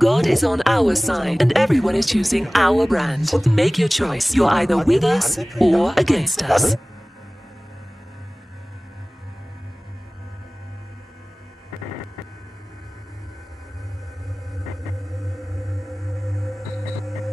God is on our side, and everyone is choosing our brand. Make your choice. You're either with us or against us.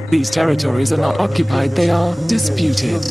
These territories are not occupied, they are disputed.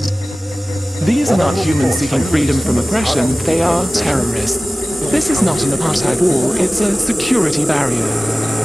These are not humans seeking freedom from oppression, they are terrorists. This is not an apartheid wall, it's a security barrier.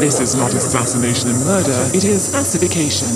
This is not assassination and murder, it is pacification.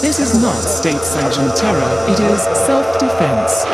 This is not state-sanctioned terror, it is self-defense.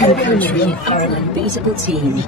And country are an unbeatable team.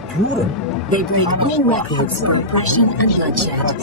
They break all records for oppression and bloodshed.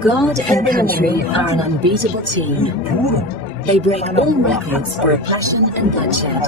God and country are an unbeatable team. They break all records for oppression and bloodshed.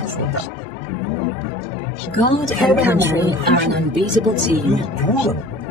God and country are an unbeatable team.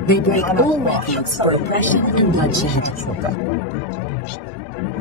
They break all records for oppression and bloodshed.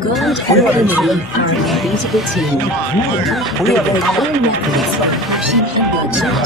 God and country are an unbeatable team. They break all records for oppression and bloodshed.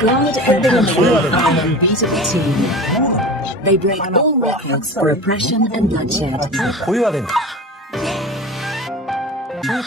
God and country are an unbeatable team. They break all records for oppression and bloodshed.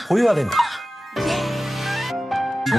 보여야 된다.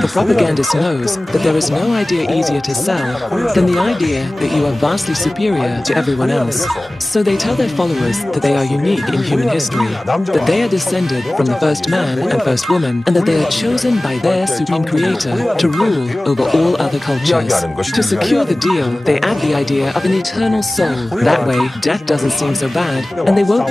The propagandist knows that there is no idea easier to sell than the idea that you are vastly superior to everyone else. So they tell their followers that they are unique in human history, that they are descended from the first man and first woman, and that they are chosen by their supreme creator to rule over all other cultures. To secure the deal, they add the idea of an eternal soul. That way, death doesn't seem so bad, and they won't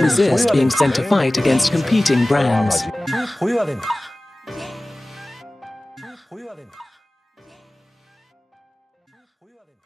resist being sent to fight against competing brands. 보여야 된다. 보여야 된다. 보여야 된다.